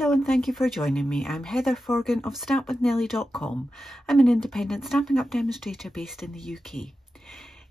Hello and thank you for joining me. I'm Heather Forgan of stampwithnellie.com. I'm an independent Stampin' Up demonstrator based in the UK.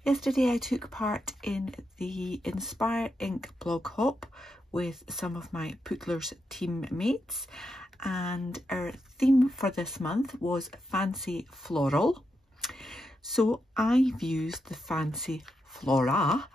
Yesterday I took part in the Inspire Ink blog hop with some of my Pootlers teammates and our theme for this month was Fancy Flora. So I've used the Fancy Flora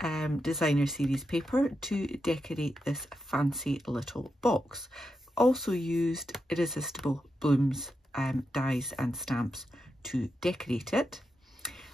um, designer series paper to decorate this fancy little box. Also used Irresistible Blooms um, dies and stamps to decorate it.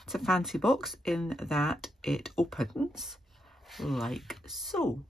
It's a fancy box in that it opens like so.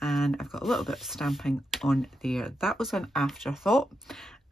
And I've got a little bit of stamping on there. That was an afterthought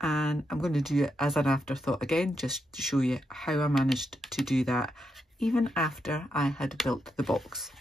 and I'm going to do it as an afterthought again just to show you how I managed to do that even after I had built the box.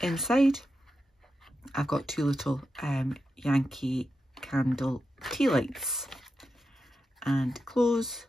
Inside I've got two little um, Yankee candle tea lights and close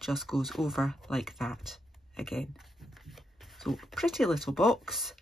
just goes over like that again. So pretty little box.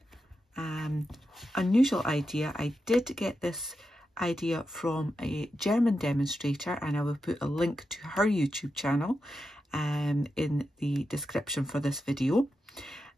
Um, unusual idea. I did get this idea from a German demonstrator and I will put a link to her YouTube channel um, in the description for this video.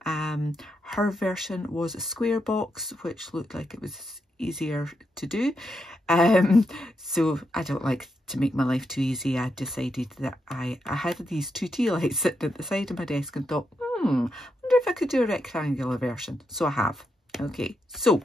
Um, her version was a square box, which looked like it was easier to do. Um, so I don't like to make my life too easy. I decided that I, I had these two tea lights sitting at the side of my desk and thought, hmm, wonder if I could do a rectangular version. So I have. Okay, so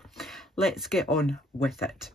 let's get on with it.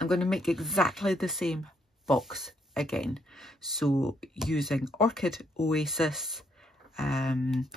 I'm going to make exactly the same box again. So using Orchid Oasis, um,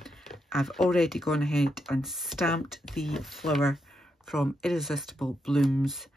I've already gone ahead and stamped the flower from Irresistible Blooms.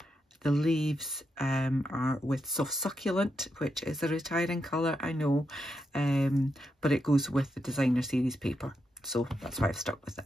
The leaves um, are with Soft Succulent, which is a retiring colour, I know, um, but it goes with the designer series paper. So that's why I've stuck with it.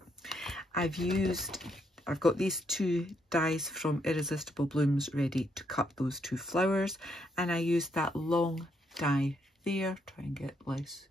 I've used I've got these two dies from Irresistible Blooms ready to cut those two flowers and I used that long die there, try and get less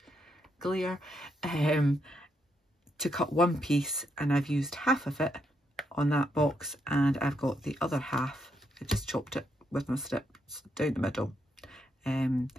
glare, um, to cut one piece and I've used half of it on that box and I've got the other half, I just chopped it with my strips down the middle um,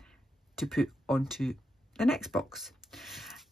to put onto the next box.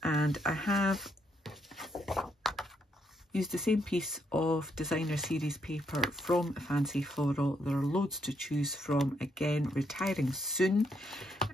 And I have Use the same piece of designer series paper from Fancy Flora. There are loads to choose from. Again, retiring soon.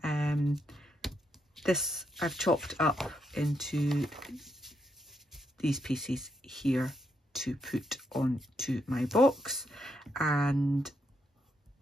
Um, this I've chopped up into these pieces here to put onto my box and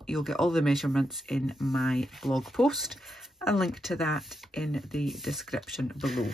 you'll get all the measurements in my blog post. A link to that in the description below.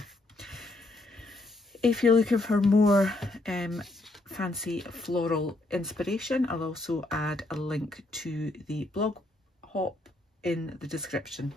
If you're looking for more um, fancy floral inspiration, I'll also add a link to the blog hop in the description.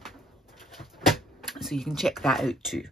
So you can check that out too.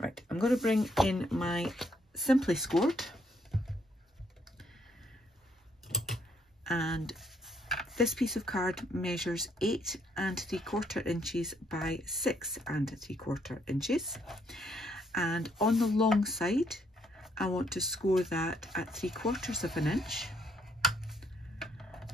Right, I'm going to bring in my Simply Scored. And this piece of card measures eight and three quarter inches by six and three quarter inches and on the long side I want to score that at three quarters of an inch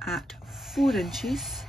at four inches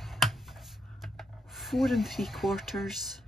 four and three quarters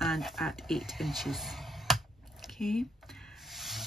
and at eight inches. Okay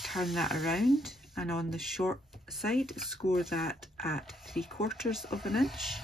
turn that around and on the short side score that at three quarters of an inch.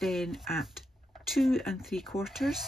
Then at two and three quarters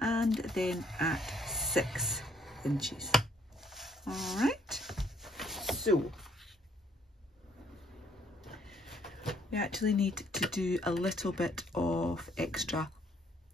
and then at six inches. All right, so we actually need to do a little bit of extra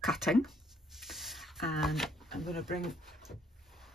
cutting and I'm going to bring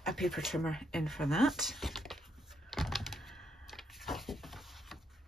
a paper trimmer in for that.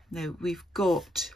Now we've got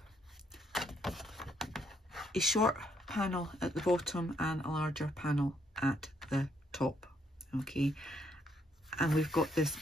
a short panel at the bottom and a larger panel at the top okay? And we've got this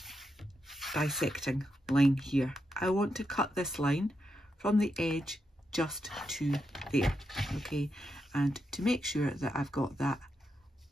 dissecting line here. I want to cut this line from the edge just to there okay? And to make sure that I've got that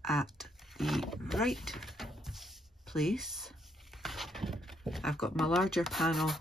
at the right place I've got my larger panel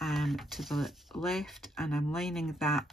um, to the left and I'm lining that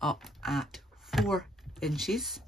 up at four inches.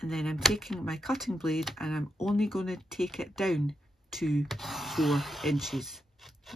And then I'm taking my cutting blade and I'm only going to take it down to four inches.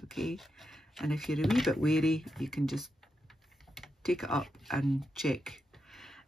Okay. And if you're a wee bit wary, you can just take it up and check.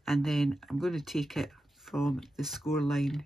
And then I'm going to take it from the score line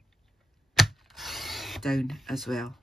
down as well.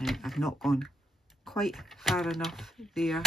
And I've not gone quite far enough there.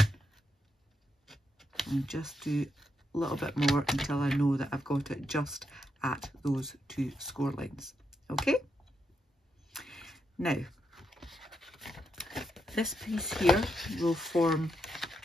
And just do a little bit more until I know that I've got it just at those two score lines. Okay? Now, this piece here will form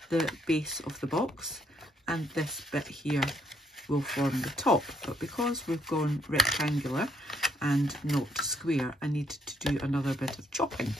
the base of the box and this bit here will form the top. But because we've gone rectangular and not square, I need to do another bit of chopping.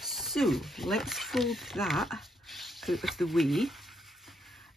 So let's fold that out of the way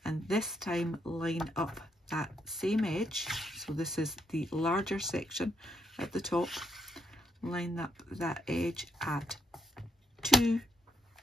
and this time line up that same edge. So this is the larger section at the top. Line up that edge at two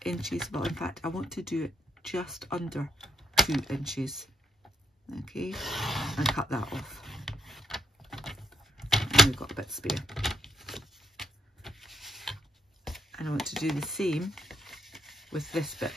inches. Well, in fact, I want to do it just under two inches. Okay, and cut that off. And we've got a bit spare. And I want to do the same with this bit.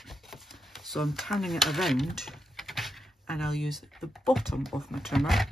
So I'm turning it around and I'll use the bottom of my trimmer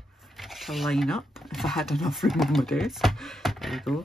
to line up, if I had enough room on my desk, there we go,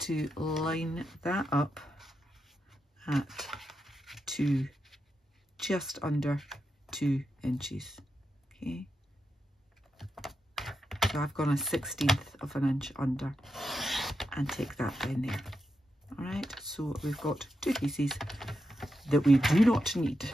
to line that up at two, just under two inches, okay. So I've gone a 16th of an inch under and take that down there. All right, so we've got two pieces that we do not need.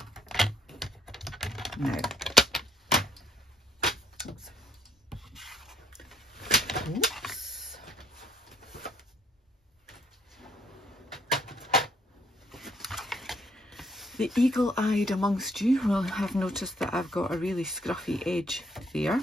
Now, The eagle-eyed amongst you will have noticed that I've got a really scruffy edge there.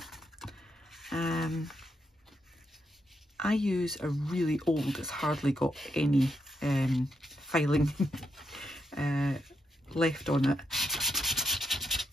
Um, I use a really old, it's hardly got any um, filing uh, left on it,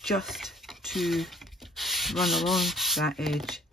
just to run along that edge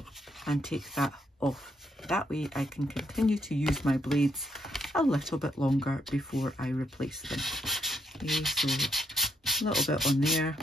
and take that off. That way I can continue to use my blades a little bit longer before I replace them. So a little bit on there.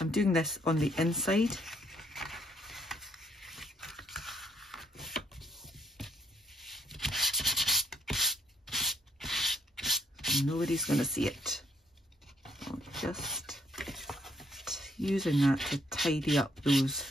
I'm doing this on the inside. Nobody's going to see it. I'm just using that to tidy up those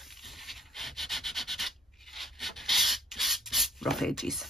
rough edges.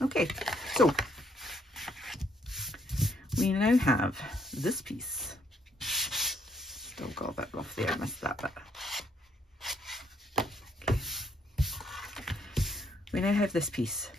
Okay, so we now have this piece. Still got a bit rough there, I missed that bit. We now have this piece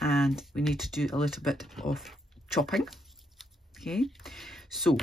and we need to do a little bit of chopping. Okay, so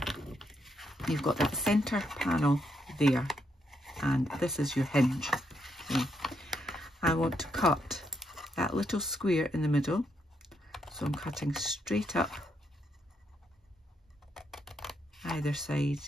you've got that centre panel there and this is your hinge. Okay. I want to cut that little square in the middle. So I'm cutting straight up either side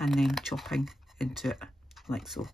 and then chopping into it like so.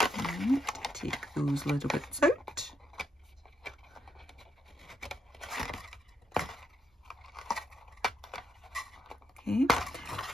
Right, take those little bits out. Okay,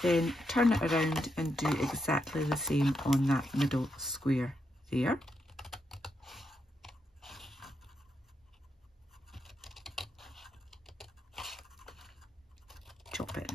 then turn it around and do exactly the same on that middle square there. Chop it.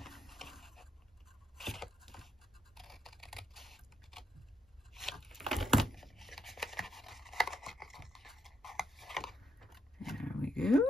There we go.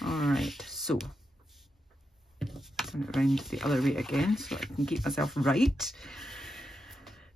All right, so turn it around the other way again so I can keep myself right.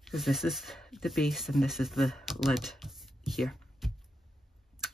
Because this is the base and this is the lid here.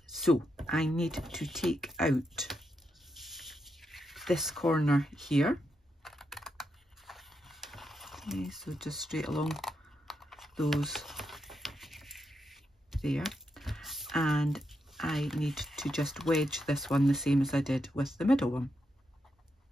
So I need to take out this corner here. Okay, so just straight along those there. and I need to just wedge this one the same as I did with the middle one.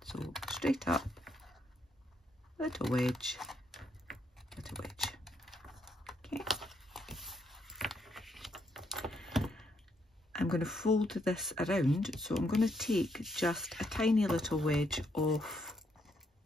So straight up, little wedge, little wedge. Okay. I'm going to fold this around, so I'm going to take just a tiny little wedge off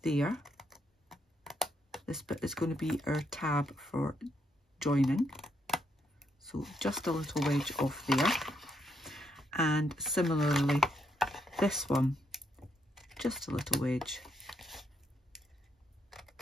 there. This bit is going to be our tab for joining. So just a little wedge off there. And similarly, this one, just a little wedge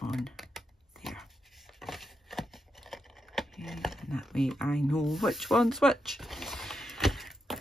on there. Okay, and that way I know which one's which.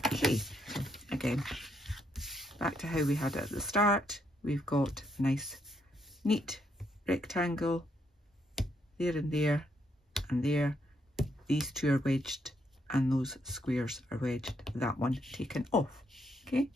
Okay, so again, back to how we had it at the start. We've got a nice, neat rectangle there and there and there. These two are wedged and those squares are wedged. That one taken off. Okay,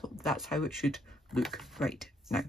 so that's how it should look right now.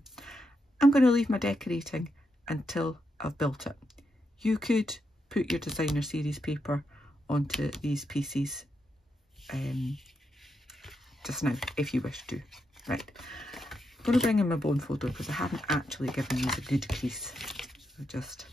I'm going to leave my decorating until I've built it. You could put your designer series paper onto these pieces um, just now if you wish to. Right, I'm going to bring in my bone folder because I haven't actually given these a good crease. So just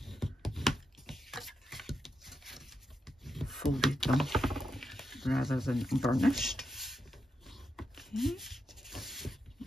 folded them rather than burnished. Okay,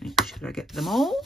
make sure I get them all.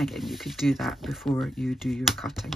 Again, you could do that before you do your cutting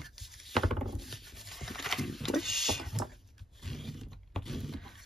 if you wish.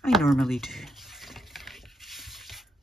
I normally do.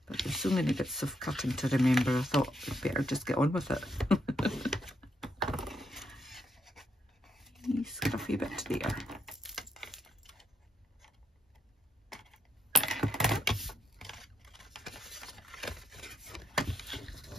But there's so many bits of cutting to remember, I thought I'd better just get on with it. scruffy bit there.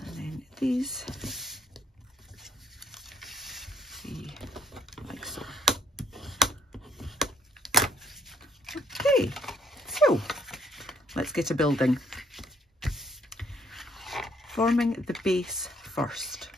And then these, see, like so. Okay, so get a building. Forming the base first.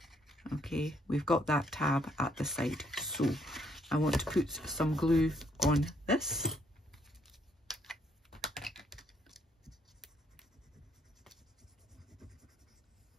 Okay, we've got that tab at the side. So I want to put some glue on this.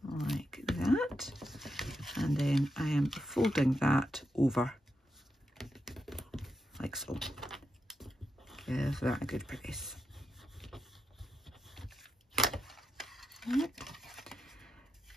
Like that. And then I am folding that over like so. Give that a good press.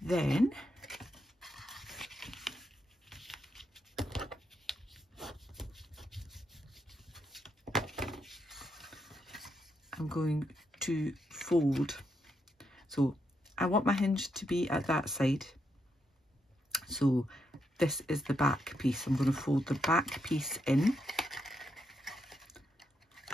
Then I'm going to fold. So I want my hinge to be at that side. So this is the back piece. I'm going to fold the back piece in.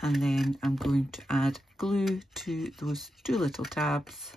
And then I'm going to add glue to those two little tabs.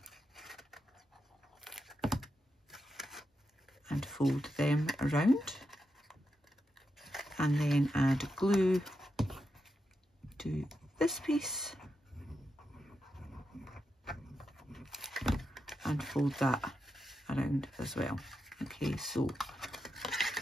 And fold them around. And then add glue to this piece and fold that around as well. Okay, so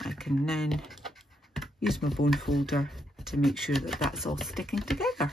I can then use my bone folder to make sure that that's all sticking together.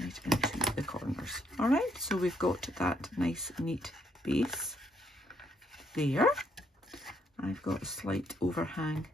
Right All right, so we've got that nice neat base there. I've got a slight overhang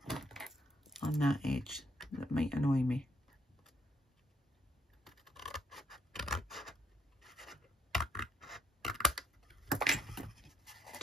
on that edge that might annoy me.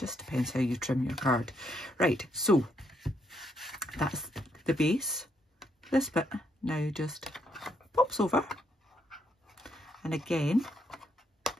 just depends how you trim your card. Right, so that's the base. This bit now just pops over. And again,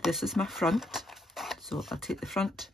this is my front. So I'll take the front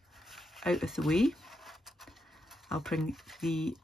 out of the way. I'll bring the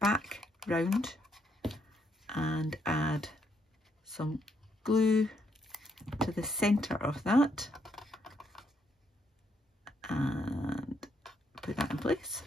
back round and add some glue to the centre of that and put that in place.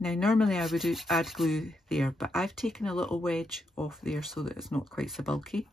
Now normally I would add glue there but I've taken a little wedge off there so that it's not quite so bulky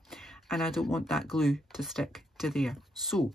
and I don't want that glue to stick to there. So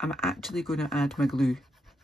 I'm actually going to add my glue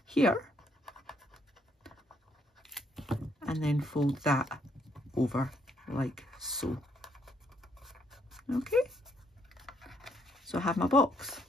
here and then fold that over like so. Okay, so I have my box.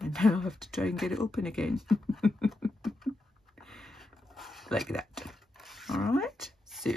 And now I have to try and get it open again. like that. Alright, so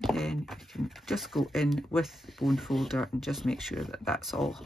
then you can just go in with the bone folder and just make sure that that's all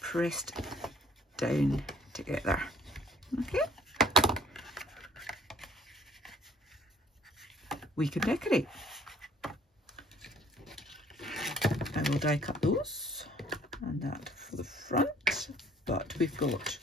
pressed down together. Okay. We can decorate. I will die cut those and that for the front, but we've got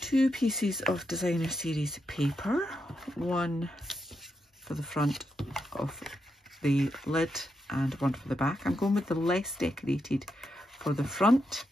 two pieces of designer series paper, one for the front of the lid and one for the back. I'm going with the less decorated for the front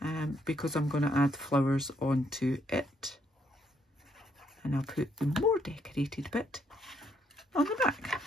um, because I'm going to add flowers onto it. And I'll put the more decorated bit on the back.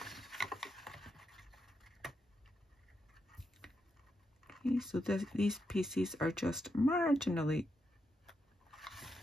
Okay, so th these pieces are just marginally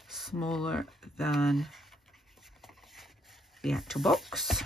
smaller than the actual box.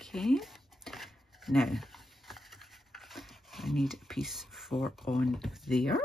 Okay, now I need a piece for on there.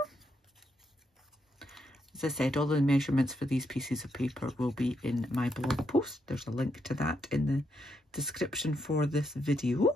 As I said, all the measurements for these pieces of paper will be in my blog post. There's a link to that in the description for this video.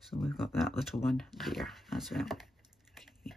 So we've got that little one there as well. Okay.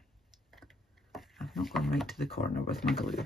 I've not gone right to the corner with my glue.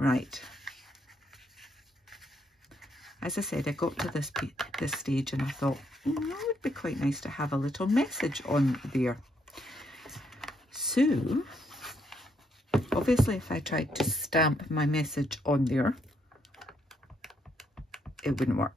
Right. As I said, I got this this stage and I thought, mm, would be quite nice to have a little message on there. So, obviously if I tried to stamp my message on there, it wouldn't work.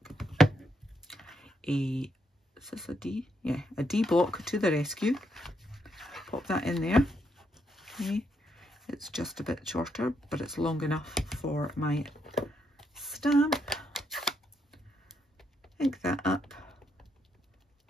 A, is this a D? Yeah, a D block to the rescue. Pop that in there. Okay. It's just a bit shorter, but it's long enough for my stamp. Ink that up.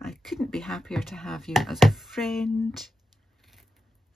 I couldn't be happier to have you as a friend.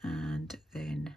And then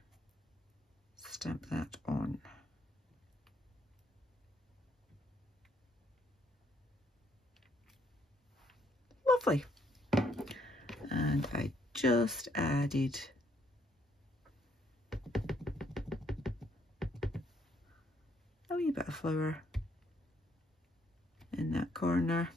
stamp that on. Lovely. And I just added a wee bit of flower in that corner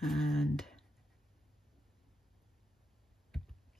and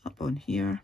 up on here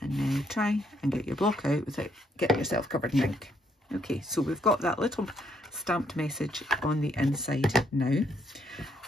and now try and get your block out without getting yourself covered in ink. Okay, so we've got that little stamped message on the inside now.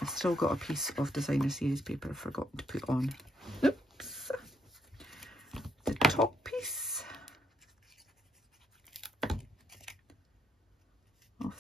I've still got a piece of designer series paper I've forgotten to put on. Oops. The top piece.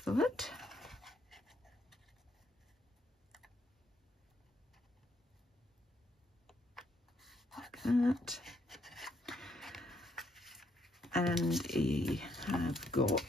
of it. Like that. And I have got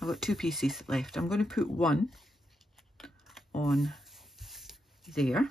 I've got two pieces left. I'm going to put one on there.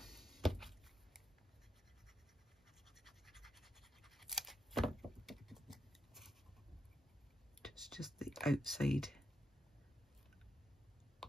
It's just the outside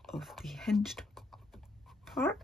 of the hinged part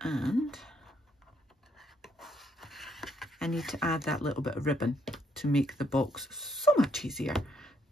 and I need to add that little bit of ribbon to make the box so much easier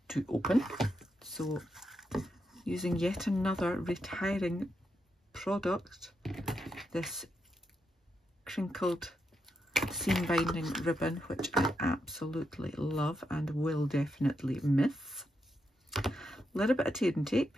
to open so using yet another retiring product this crinkled seam binding ribbon, which I absolutely love and will definitely miss. A little bit of Tading tape.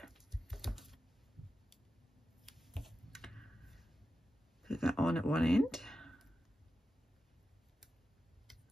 Put that on at one end.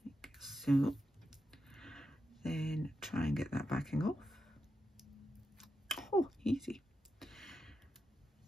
Like so. Then try and get backing off. Oh, easy.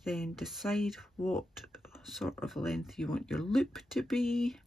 Then decide what sort of length you want your loop to be.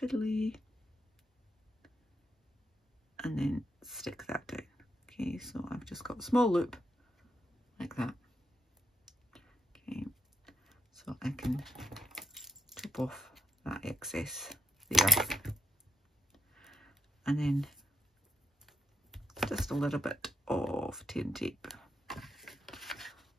Fiddly. And then stick that down. Okay, so I've just got a small loop like that. Okay, so I can chop off that excess there. And then just a little bit of tin tape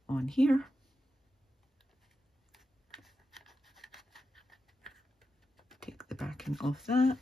on here. Take the backing off that.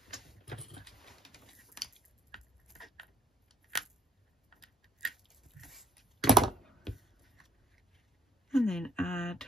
And then add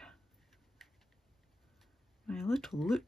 my little loop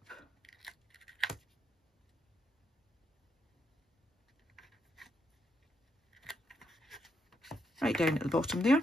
right down at the bottom there.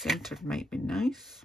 Centred might be nice.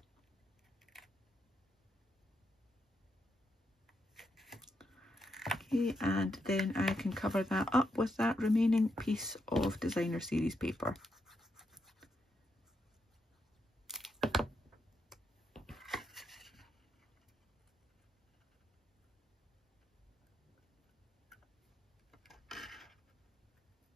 Okay, and then I can cover that up with that remaining piece of designer series paper.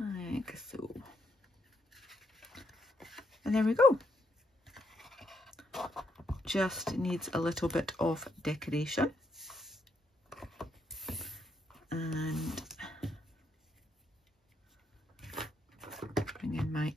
Like so. And there we go. Just needs a little bit of decoration. And bring in my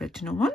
original one.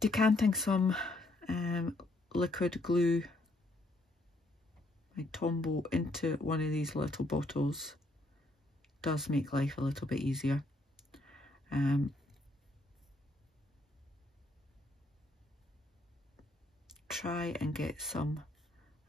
Decanting some um, liquid glue, my Tombow, into one of these little bottles does make life a little bit easier. Um, try and get some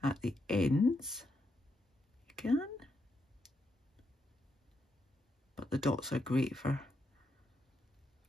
at the ends. You can. But the dots are great for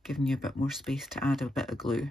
giving you a bit more space to add a bit of glue.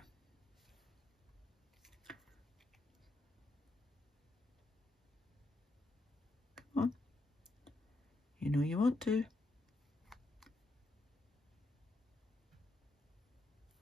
Come on. You know you want to.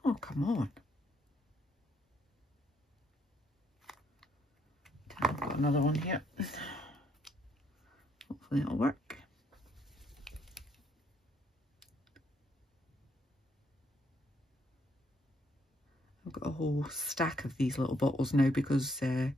Oh, come on. I've got another one here. Hopefully it'll work. I've got a whole stack of these little bottles now because uh,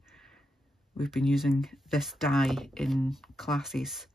we've been using this die in classes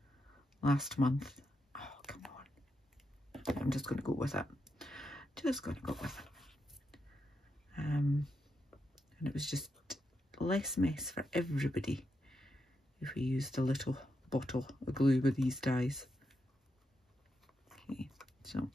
last month. Oh, come on. I'm just going to go with it. Just going to go with it. Um, and it was just less mess for everybody if we used a little bottle of glue with these dies. Okay, so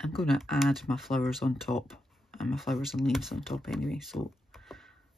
I'm going to add my flowers on top and my flowers and leaves on top anyway, so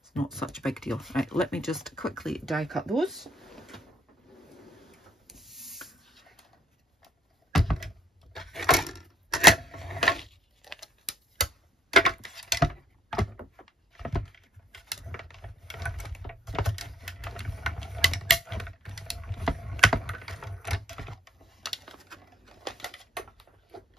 it's not such a big deal. Right, let me just quickly die cut those.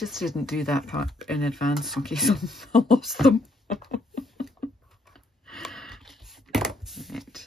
Just didn't do that part in advance in case I lost them. right.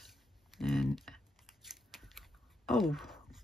And oh,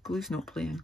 glue's not playing.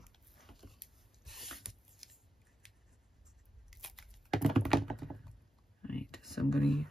Right, so I'm to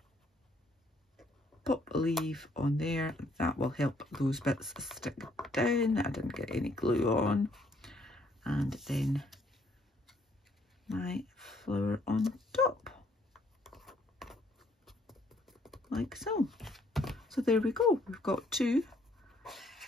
pop a leaf on there. That will help those bits stick down. I didn't get any glue on. and then my flower on top. Like so. So there we go. We've got two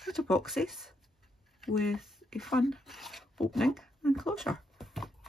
little boxes with a fun opening and closure.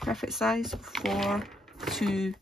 Perfect size for two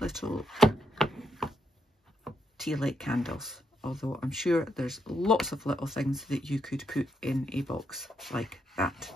little tea light candles. Although I'm sure there's lots of little things that you could put in a box like that.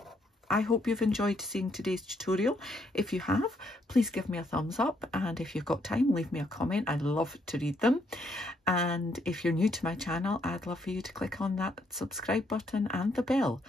I hope you've enjoyed seeing today's tutorial. If you have, please give me a thumbs up and if you've got time, leave me a comment. I'd love to read them. And if you're new to my channel, I'd love for you to click on that subscribe button and the bell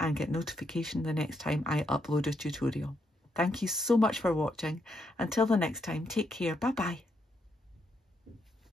and get notification the next time I upload a tutorial. Thank you so much for watching. Until the next time, take care. Bye bye.